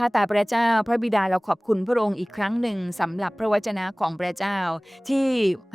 ข้าแต่พระเจ้า พระบิดาเราขอบคุณพระองค์อีกครั้งหนึ่งสำหรับพระวจนะของพระเจ้า ที่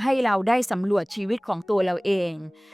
ให้เราได้สำรวจชีวิตของตัวเราเอง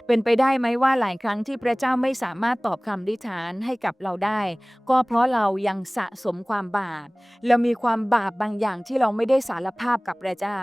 เป็นไปได้ไหมว่าหลายครั้งที่พระเจ้าไม่สามารถตอบคำอธิษฐานให้กับเราได้ ก็เพราะเรายังสะสมความบาปเรามีความบาปบางอย่างที่เราไม่ได้สารภาพกับพระเจ้า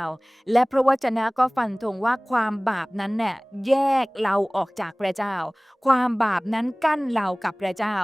และพระวจนะก็ฟันธงว่าความบาปนั้นเนี่ยแยกเราออกจากพระเจ้า ความบาปนั้นกั้นเรากับพระเจ้า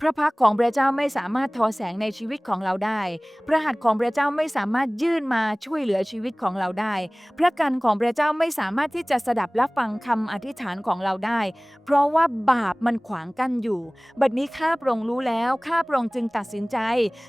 พระพักของพระเจ้าไม่สามารถทอแสงในชีวิตของเราได้ พระหัตถ์ของพระเจ้าไม่สามารถยื่นมาช่วยเหลือชีวิตของเราได้ พระกันของพระเจ้าไม่สามารถที่จะสดับรับฟังคำอธิษฐานของเราได้ เพราะว่าบาปมันขวางกั้นอยู่ บัดนี้ข้าพระองค์รู้แล้ว ข้าพระองค์จึงตัดสินใจ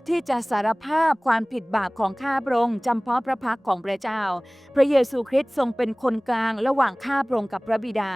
ที่จะสารภาพความผิดบาปของข้าพระองค์จำเพาะพระพักของพระเจ้า พระเยซูคริสต์ทรงเป็นคนกลางระหว่างข้าพระองค์กับพระบิดา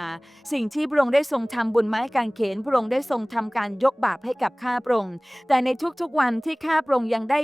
สิ่งที่พระองค์ได้ทรงทำบนไม้กางเขนพระองค์ได้ทรงทำการยกบาปให้กับข้าพระองค์แต่ในทุกๆวันที่ข้าพระองค์ยังได้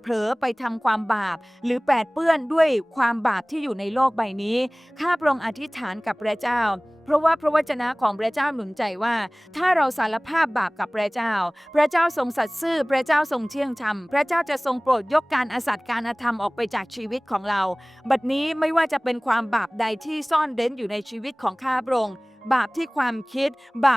เผลอไปทำความบาป หรือแปดเปื้อนด้วยความบาปที่อยู่ในโลกใบนี้ ข้าพระองค์อธิษฐานกับพระเจ้า เพราะว่าพระวจนะของพระเจ้าหนุนใจว่า ถ้าเราสารภาพบาปกับพระเจ้า พระเจ้าทรงสัตย์ซื่อ พระเจ้าทรงเที่ยงธรรม พระเจ้าจะทรงโปรดยกการอาสัตย์การอธรรมออกไปจากชีวิตของเรา บัดนี้ไม่ว่าจะเป็นความบาปใดที่ซ่อนเร้นอยู่ในชีวิตของข้าพระองค์บาปที่ความคิด บา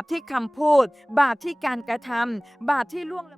ปที่คำพูด บาปที่การกระทำบาปที่ล่วง